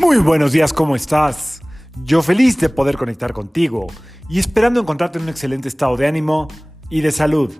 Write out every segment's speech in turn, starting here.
Muy buenos días, ¿cómo estás? Yo feliz de poder conectar contigo y esperando encontrarte en un excelente estado de ánimo y de salud.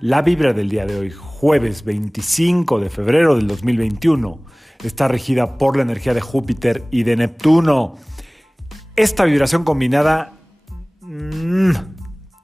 La vibra del día de hoy, jueves 25 de febrero del 2021, está regida por la energía de Júpiter y de Neptuno. Esta vibración combinada mmm,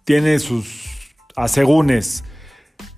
tiene sus asegúnes.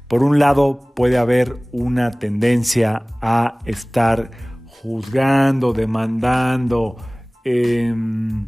Por un lado, puede haber una tendencia a estar juzgando, demandando, em,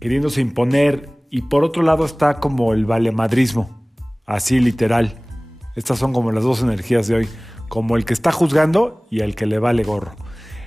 queriéndose imponer. Y por otro lado está como el valemadrismo, así literal. Estas son como las dos energías de hoy, como el que está juzgando y el que le vale gorro.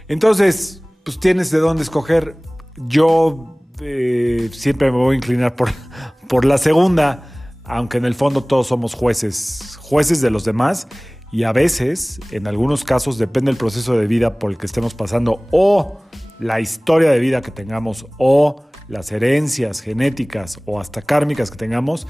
Entonces, pues tienes de dónde escoger. Yo eh, siempre me voy a inclinar por, por la segunda, aunque en el fondo todos somos jueces, jueces de los demás y a veces, en algunos casos, depende del proceso de vida por el que estemos pasando o la historia de vida que tengamos o las herencias genéticas o hasta kármicas que tengamos,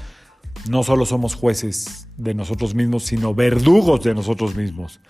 no solo somos jueces de nosotros mismos, sino verdugos de nosotros mismos.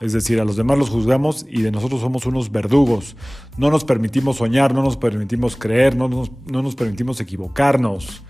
Es decir, a los demás los juzgamos y de nosotros somos unos verdugos. No nos permitimos soñar, no nos permitimos creer, no nos, no nos permitimos equivocarnos.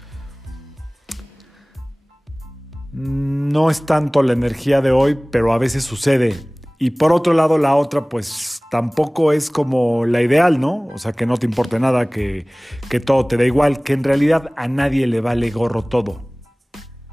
No es tanto la energía de hoy, pero a veces sucede. Y por otro lado, la otra, pues tampoco es como la ideal, ¿no? O sea, que no te importe nada, que, que todo te da igual, que en realidad a nadie le vale gorro todo.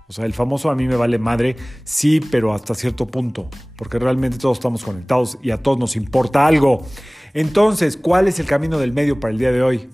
O sea, el famoso a mí me vale madre, sí, pero hasta cierto punto, porque realmente todos estamos conectados y a todos nos importa algo. Entonces, ¿cuál es el camino del medio para el día de hoy?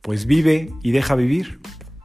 Pues vive y deja vivir.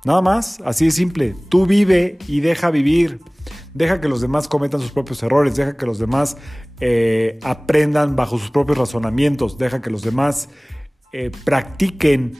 Nada más, así de simple. Tú vive y deja vivir. Deja que los demás cometan sus propios errores, deja que los demás eh, aprendan bajo sus propios razonamientos, deja que los demás eh, practiquen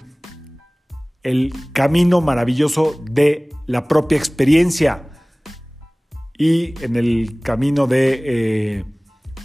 el camino maravilloso de la propia experiencia y en el camino de, eh,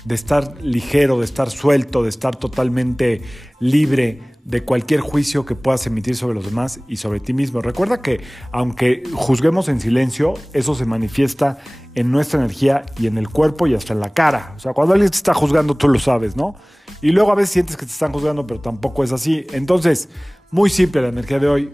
de estar ligero, de estar suelto, de estar totalmente libre de cualquier juicio que puedas emitir sobre los demás y sobre ti mismo. Recuerda que aunque juzguemos en silencio, eso se manifiesta en nuestra energía y en el cuerpo y hasta en la cara. O sea, cuando alguien te está juzgando, tú lo sabes, ¿no? Y luego a veces sientes que te están juzgando, pero tampoco es así. Entonces, muy simple la energía de hoy.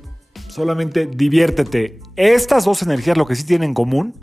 Solamente diviértete. Estas dos energías lo que sí tienen en común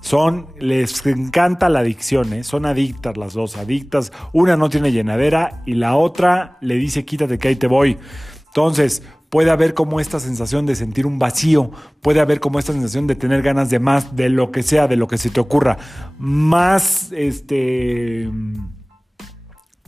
son, les encanta la adicción, ¿eh? son adictas las dos, adictas. Una no tiene llenadera y la otra le dice quítate que ahí te voy. Entonces, puede haber como esta sensación de sentir un vacío, puede haber como esta sensación de tener ganas de más, de lo que sea, de lo que se te ocurra. Más, este,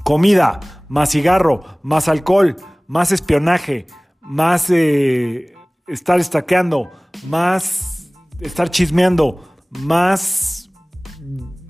comida, más cigarro, más alcohol, más espionaje, más eh, estar estaqueando, más estar chismeando más,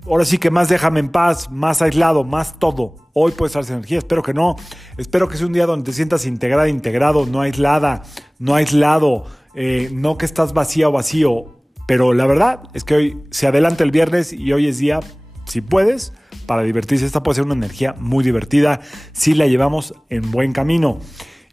ahora sí que más déjame en paz, más aislado, más todo. Hoy puede estar energía, espero que no. Espero que sea un día donde te sientas integrada, integrado, no aislada, no aislado, eh, no que estás vacía o vacío. Pero la verdad es que hoy se adelanta el viernes y hoy es día, si puedes, para divertirse. Esta puede ser una energía muy divertida si la llevamos en buen camino.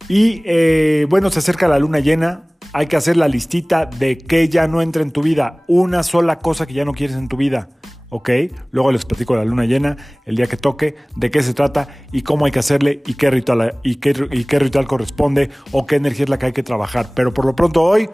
Y eh, bueno, se acerca la luna llena hay que hacer la listita de qué ya no entra en tu vida. Una sola cosa que ya no quieres en tu vida. ¿ok? Luego les platico la luna llena, el día que toque, de qué se trata y cómo hay que hacerle y qué ritual, y qué, y qué ritual corresponde o qué energía es la que hay que trabajar. Pero por lo pronto hoy,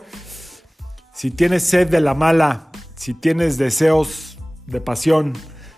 si tienes sed de la mala, si tienes deseos de pasión,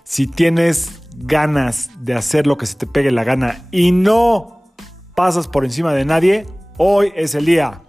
si tienes ganas de hacer lo que se te pegue la gana y no pasas por encima de nadie, hoy es el día.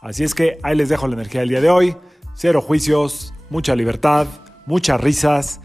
Así es que ahí les dejo la energía del día de hoy. Cero juicios, mucha libertad, muchas risas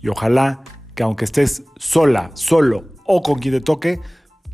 y ojalá que aunque estés sola, solo o con quien te toque,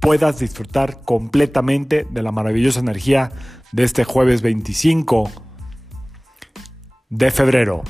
puedas disfrutar completamente de la maravillosa energía de este jueves 25 de febrero.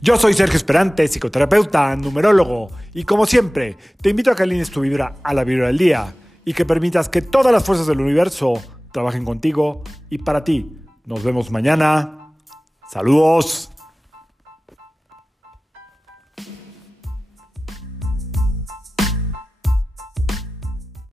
Yo soy Sergio Esperante, psicoterapeuta, numerólogo, y como siempre, te invito a que alines tu vibra a la vibra del día y que permitas que todas las fuerzas del universo trabajen contigo y para ti. Nos vemos mañana. Saludos.